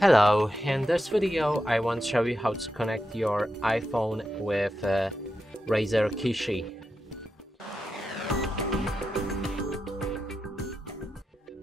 Hello, in this video I want to show you how to connect your iPhone with uh, Razer Kishi.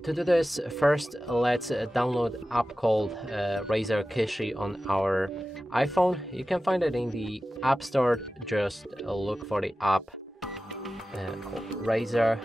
To do this, first let's download app called uh, Razer Kishi on our iPhone. You can find it in the App Store, just look for the app uh, Razer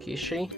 Kishi.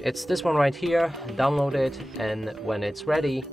It's this one right here, download it and when it's ready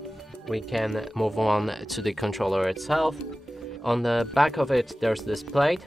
we can move on to the controller itself. On the back of it there's this plate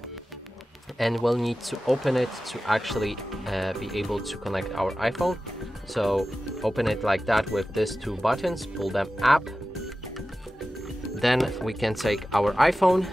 and we'll need to open it to actually uh, be able to connect our iPhone. So open it like that with these two buttons, pull them up. Then we can take our iPhone.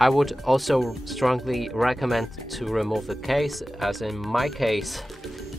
I would also strongly recommend to remove the case as in my case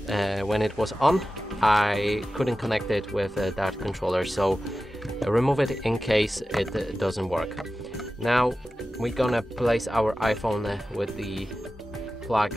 uh, when it was on I couldn't connect it with uh, that controller. So uh, remove it in case it uh, doesn't work. Now we're gonna place our iPhone uh, with the plug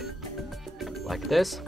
like this.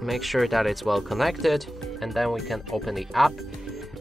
Make sure that it's well connected and then we can open the app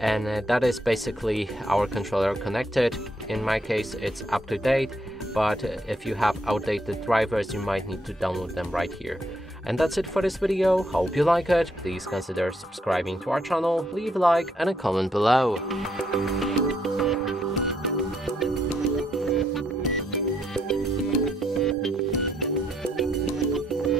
and uh, that is basically our controller connected. In my case it's up to date but if you have outdated drivers you might need to download them right here. And that's it for this video. Hope you like it. Please consider subscribing to our channel leave a like and a comment below